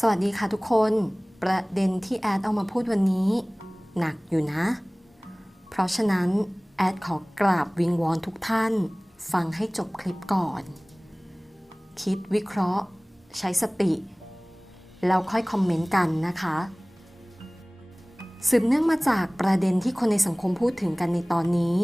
สวัสดีค่ะทุกคน ประเด็นที่แอดเอามาพูดวันนี้ หนักอยู่นะ เพราะฉะนั้น แอดขอกราบวิงวอนทุกท่าน ฟังให้จบคลิปก่อน คิดวิเคราะห์ ใช้สติ แล้วค่อยคอมเมนต์กันนะคะ สืบเนื่องมาจากประเด็นที่คนในสังคมพูดถึงกันในตอนนี้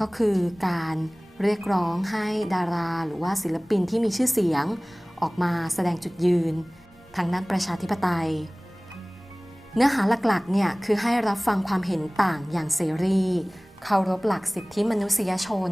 ก็คือการเรียกร้องให้ดารา หรือว่าศิลปินที่มีชื่อเสียงออกมาแสดงจุดยืน ทางด้านประชาธิปไตย เนื้อหาหลักๆเนี่ยคือให้รับฟังความเห็นต่างอย่างเสรีเคารพหลักสิทธิมนุษยชน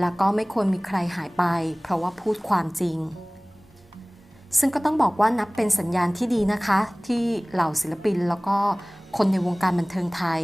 แล้วก็ไม่ควรมีใครหายไป เพราะว่าพูดความจริง ซึ่งก็ต้องบอกว่านับเป็นสัญญาณที่ดีนะคะ ที่เหล่าศิลปินแล้วก็คนในวงการบันเทิงไทย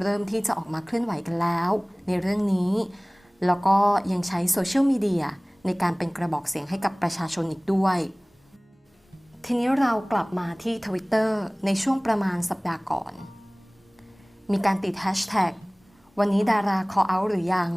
เริ่มที่จะออกมาเคลื่อนไหวกันแล้ว ในเรื่องนี้ แล้วก็ยังใช้โซเชียลมีเดียในการเป็นกระบอกเสียงให้กับประชาชนอีกด้วย ทีนี้เรากลับมาที่ Twitter ในช่วงประมาณสัปดาห์ก่อน มีการติดแฮชแท็กวันนี้ดารา call out หรือยัง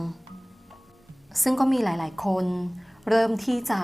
ซึ่งก็มีหลายๆ คน เริ่มที่จะ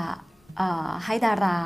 ให้ดารา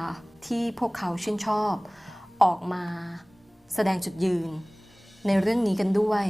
ที่พวกเขาชื่นชอบ ออกมาแสดงจุดยืน ในเรื่องนี้กันด้วย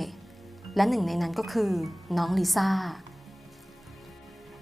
และหนึ่งในนั้นก็คือน้องลิซ่า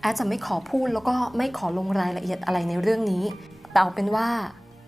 แอดจะไม่ขอพูดแล้วก็ไม่ขอลงรายละเอียดอะไรในเรื่องนี้ แต่เอาเป็นว่า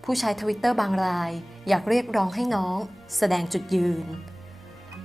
ผู้ใช้ทวิตเตอร์บางราย อยากเรียกร้องให้น้อง แสดงจุดยืน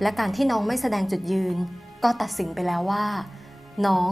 และการที่น้องไม่แสดงจุดยืน ก็ตัดสินไปแล้วว่า น้อง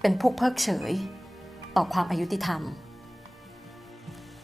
เป็นพวกเพิกเฉย ต่อความอายุติธรรม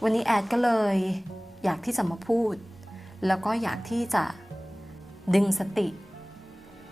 วันนี้แอดก็เลย อยากที่จะมาพูด แล้วก็อยากที่จะดึงสติ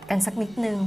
กันสักนิดนึง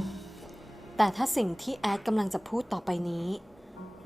แต่ถ้าสิ่งที่แอดกำลังจะพูดต่อไปนี้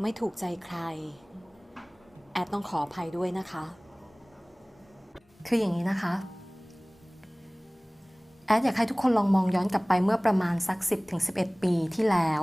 ไม่ถูกใจใคร แอดต้องขออภัยด้วยนะคะ คืออย่างนี้นะคะแอดอยากให้ทุกคนลองมองย้อนกลับไปเมื่อประมาณสัก 10-11 ปีที่แล้ว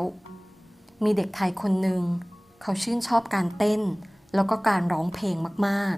มีเด็กไทยคนหนึ่งเขาชื่นชอบการเต้น แล้วก็การร้องเพลงมาก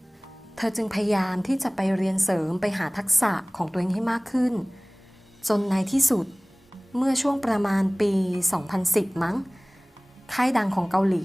ๆ เธอจึงพยายามที่จะไปเรียนเสริมไปหาทักษะของตัวเองให้มากขึ้น จนในที่สุดเมื่อช่วงประมาณปี 2010 มั้ง ค่ายดังของเกาหลี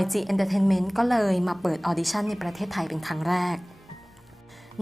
YG Entertainment ก็เลยมาเปิดออดิชั่นในประเทศไทยเป็นครั้งแรก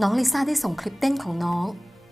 น้องลิซ่าได้ส่งคลิปเต้นของน้อง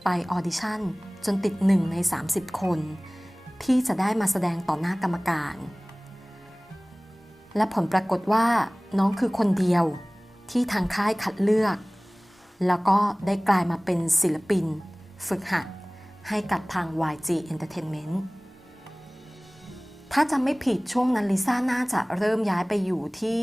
ไปออดิชั่นจนติดหนึ่งใน 30 คน ที่จะได้มาแสดงต่อหน้ากรรมการ และผลปรากฏว่าน้องคือคนเดียวที่ทางค่ายคัดเลือก แล้วก็ได้กลายมาเป็นศิลปิน ฝึกหัดให้กับทาง YG Entertainment ถ้าจำไม่ผิดช่วงนั้นลิซ่าน่าจะเริ่มย้ายไปอยู่ที่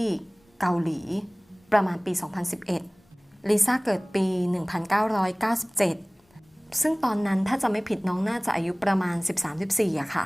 เกาหลีประมาณปี 2011 ลิซ่าเกิดปี 1997 ซึ่งตอนนั้นถ้าจำไม่ผิดน้องน่าจะอายุประมาณ 13-14อะค่ะ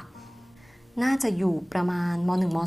น่าจะอยู่ประมาณม .1 ม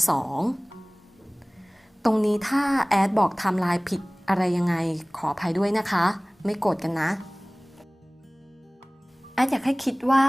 .2 ตรงนี้ถ้าแอดบอกไทม์ไลน์ผิดอะไรยังไงขออภัยด้วยนะคะ ไม่โกรธกันนะ แอดอยากให้คิดว่า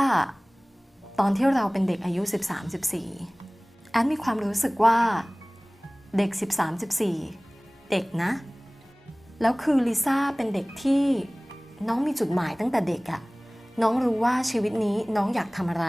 ตอนที่เราเป็นเด็กอายุ 13-14 แอดมีความรู้สึกว่าเด็ก 13-14 เด็กนะ แล้วคือลิซ่าเป็นเด็กที่น้องมีจุดหมายตั้งแต่เด็กอะน้องรู้ว่าชีวิตนี้น้องอยากทำอะไร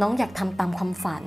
น้องอยากทำตามความฝัน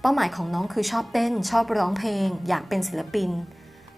เป้าหมายของน้องคือชอบเต้น ชอบร้องเพลง อยากเป็นศิลปิน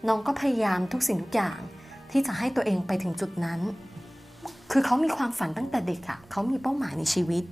น้องก็พยายามทุกสิ่งทุกอย่างที่จะให้ตัวเองไปถึงจุดนั้น คือเขามีความฝันตั้งแต่เด็กอะเขามีเป้าหมายในชีวิต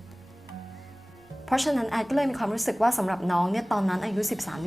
เพราะฉะนั้นแอดก็เลยมีความรู้สึกว่าสำหรับน้องเนี่ยตอนนั้นอายุ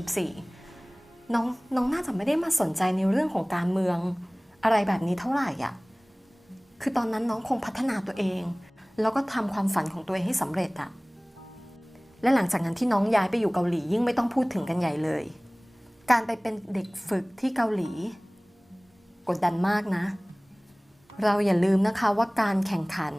13-14 น้องน้องน่าจะไม่ได้มาสนใจในเรื่องของการเมือง อะไรแบบนี้เท่าไหร่อะคือตอนนั้นน้องคงพัฒนาตัวเอง แล้วก็ทำความฝันของตัวเองให้สำเร็จอะและหลังจากนั้นที่น้องย้ายไปอยู่เกาหลียิ่งไม่ต้องพูดถึงกันใหญ่เลย การไปเป็นเด็กฝึกที่เกาหลี กดดันมากนะ เราอย่าลืมนะคะว่าการแข่งขัน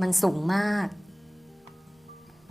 มันสูงมาก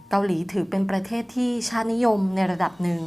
เกาหลีถือเป็นประเทศที่ชาตินิยมในระดับหนึ่ง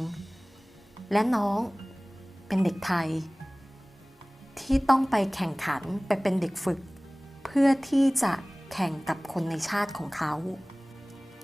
และน้องเป็นเด็กไทย ที่ต้องไปแข่งขันไปเป็นเด็กฝึก เพื่อที่จะแข่งกับคนในชาติของเขา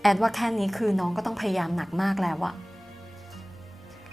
แอดว่าแค่นี้คือน้องก็ต้องพยายามหนักมากแล้วอะ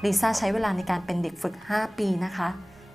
ลิซ่าใช้เวลาในการเป็นเด็กฝึก 5 ปีนะคะ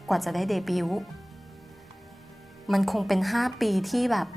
กว่าจะได้เดบิวต์มันคงเป็น 5 ปีที่แบบ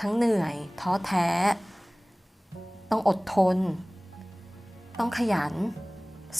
ทั้งเหนื่อย ท้อแท้ ต้องอดทน ต้องขยัน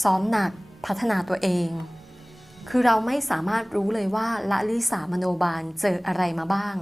ซ้อมหนัก พัฒนาตัวเอง คือเราไม่สามารถรู้เลยว่าละลิสามโนบาลเจออะไรมาบ้าง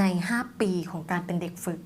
ใน 5 ปีของการเป็นเด็กฝึก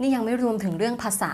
นี่ยังไม่รวมถึงเรื่องภาษา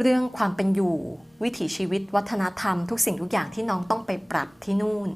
เรื่องความเป็นอยู่ วิถีชีวิต วัฒนธรรม ทุกสิ่งทุกอย่างที่น้องต้องไปปรับที่นู่น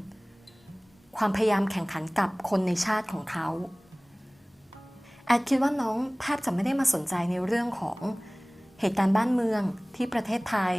ความพยายามแข่งขันกับคนในชาติของเขาแอดคิดว่าน้องแทบจะไม่ได้มาสนใจในเรื่องของเหตุการณ์บ้านเมืองที่ประเทศไทย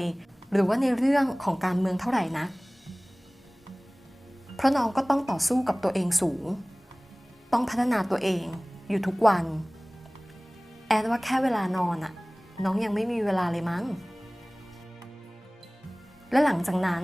หรือว่าในเรื่องของการเมืองเท่าไหร่นะเพราะน้องก็ต้องต่อสู้กับตัวเองสูง ต้องพัฒนาตัวเองอยู่ทุกวัน แอดว่าแค่เวลานอนอะน้องยังไม่มีเวลาเลยมั้ง และหลังจากนั้น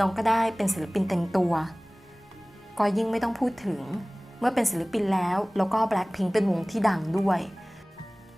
น้องก็ได้เป็นศิลปินเต็มตัว ก็ยิ่งไม่ต้องพูดถึง เมื่อเป็นศิลปินแล้ว แล้วก็ Blackpink เป็นวงที่ดังด้วย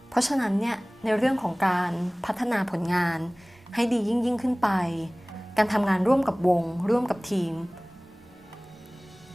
เพราะฉะนั้นเนี่ยในเรื่องของการพัฒนาผลงาน ให้ดียิ่งยิ่งขึ้นไป การทำงานร่วมกับวง ร่วมกับทีม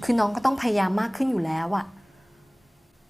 คือน้องก็ต้องพยายามมากขึ้นอยู่แล้วอะ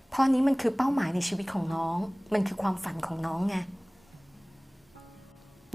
เพราะนี้มันคือเป้าหมายในชีวิตของน้อง มันคือความฝันของน้องไง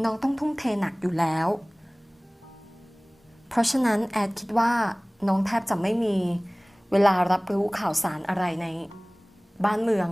น้องต้องทุ่มเทหนักอยู่แล้ว เพราะฉะนั้นแอดคิดว่าน้องแทบจะไม่มีเวลารับรู้ข่าวสารอะไรในบ้านเมือง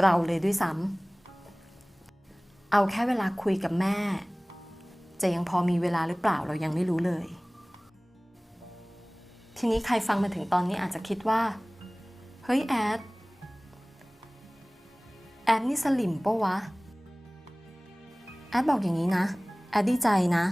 เราเลยด้วยซ้ำเอาแค่เวลาคุยกับแม่ จะยังพอมีเวลาหรือเปล่าเรายังไม่รู้เลย ทีนี้ใครฟังมาถึงตอนนี้อาจจะคิดว่า เฮ้ยแอด แอดนี่สลิมปะวะ แอดบอกอย่างนี้นะ แอดดีใจนะ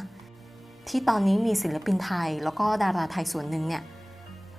ที่ตอนนี้มีศิลปินไทยแล้วก็ดาราไทยส่วนหนึ่งเนี่ย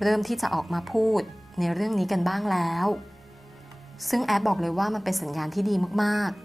เริ่มที่จะออกมาพูดในเรื่องนี้กันบ้างแล้ว ซึ่งแอดบอกเลยว่ามันเป็นสัญญาณที่ดีมากๆ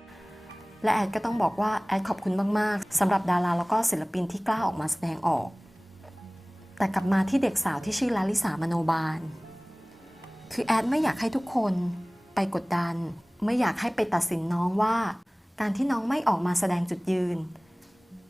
และแอดก็ต้องบอกว่าแอดขอบคุณมาก ๆสำหรับดาราแล้วก็ศิลปินที่กล้าออกมาแสดงออก แต่กลับมาที่เด็กสาวที่ชื่อลาลิสามโนบาล คือแอดไม่อยากให้ทุกคนไปกดดัน ไม่อยากให้ไปตัดสินน้องว่า การที่น้องไม่ออกมาแสดงจุดยืน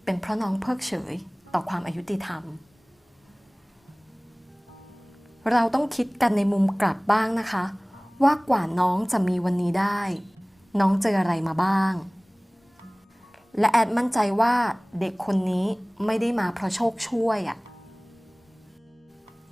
เป็นเพราะน้องเพิกเฉยต่อความอายุติธรรม เราต้องคิดกันในมุมกลับบ้างนะคะ ว่ากว่าน้องจะมีวันนี้ได้ น้องเจออะไรมาบ้าง และแอดมั่นใจว่าเด็กคนนี้ไม่ได้มาเพราะโชคช่วยอะ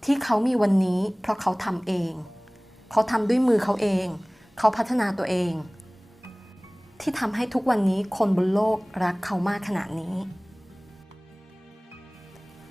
ที่เขามีวันนี้เพราะเขาทำเอง เขาทำด้วยมือเขาเอง เขาพัฒนาตัวเอง ที่ทำให้ทุกวันนี้คนบนโลกรักเขามากขนาดนี้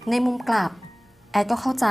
ในมุมกลับ แอดก็เข้าใจ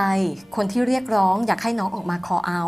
คนที่เรียกร้องอยากให้น้องออกมาคอเอา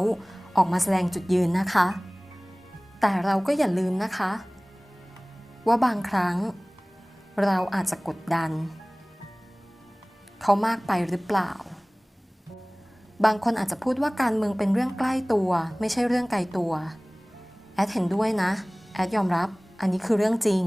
ออกมาแสดงจุดยืนนะคะ แต่เราก็อย่าลืมนะคะ ว่าบางครั้ง เราอาจจะกดดัน เขามากไปหรือเปล่า บางคนอาจจะพูดว่าการเมืองเป็นเรื่องใกล้ตัว ไม่ใช่เรื่องไกลตัว แอดเห็นด้วยนะ แอดยอมรับ อันนี้คือเรื่องจริง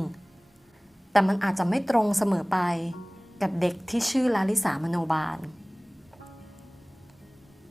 แต่มันอาจจะไม่ตรงเสมอไปกับเด็กที่ชื่อลาลิสามโนบาล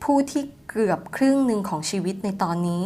ผู้ที่เกือบครึ่งหนึ่งของชีวิตในตอนนี้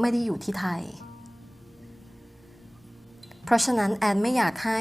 ไม่ได้อยู่ที่ไทย เพราะฉะนั้นแอนไม่อยากให้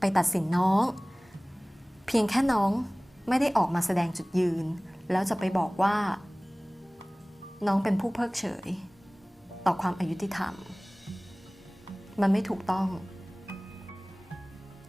ไปตัดสินน้อง เพียงแค่น้องไม่ได้ออกมาแสดงจุดยืน แล้วจะไปบอกว่า น้องเป็นผู้เพิกเฉย ต่อความอายุติธรรม มันไม่ถูกต้อง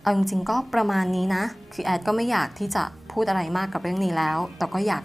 เอาจริงๆก็ประมาณนี้นะ คือแอดก็ไม่อยากที่จะพูดอะไรมากกับเรื่องนี้แล้ว แต่ก็อยาก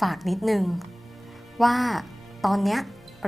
ฝากนิดนึง ว่าตอนเนี้ย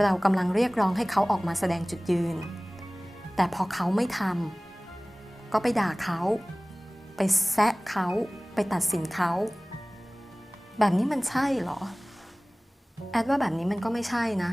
เรากำลังเรียกร้องให้เขาออกมาแสดงจุดยืน แต่พอเขาไม่ทำก็ไปด่าเขา ไปแซะเขาไปตัดสินเขา แบบนี้มันใช่เหรอ แอดว่าแบบนี้มันก็ไม่ใช่นะ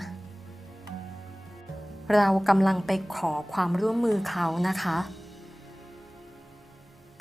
เรากำลังไปขอความร่วมมือเขานะคะ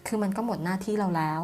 คือมันก็หมดหน้าที่เราแล้ว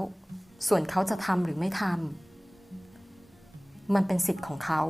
ส่วนเขาจะทำหรือไม่ทำมันเป็นสิทธิ์ของเขา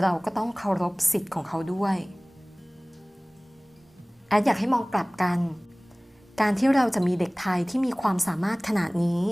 เราก็ต้องเคารพสิทธิ์ของเขาด้วย แอดอยากให้มองกลับกัน การที่เราจะมีเด็กไทยที่มีความสามารถขนาดนี้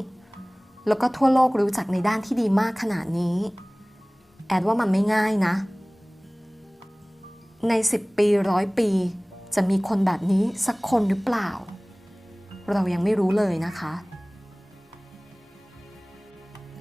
แล้วก็ทั่วโลกรู้จักในด้านที่ดีมากขนาดนี้ แอดว่ามันไม่ง่ายนะ ใน 10 ปีร้อยปี จะมีคนแบบนี้สักคนหรือเปล่า เรายังไม่รู้เลยนะคะ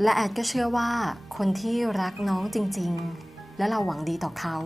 และแอดก็เชื่อว่าคนที่รักน้องจริง ๆ และเราหวังดีต่อเขา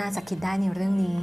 น่าจะคิดได้ในเรื่องนี้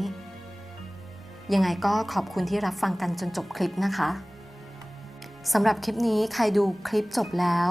ยังไงก็ขอบคุณที่รับฟังกันจนจบคลิปนะคะสำหรับคลิปนี้ใครดูคลิปจบแล้ว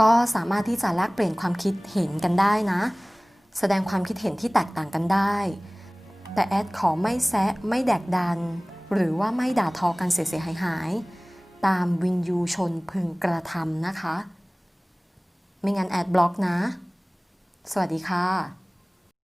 ก็สามารถที่จะแลกเปลี่ยนความคิดเห็นกันได้นะ แสดงความคิดเห็นที่แตกต่างกันได้ แต่แอดขอไม่แซะไม่แดกดัน หรือว่าไม่ด่าทอกันเสียหายหายตามวินยูชนพึงกระทำนะคะ ไม่งั้นแอดบล็อกนะ สวัสดีค่ะ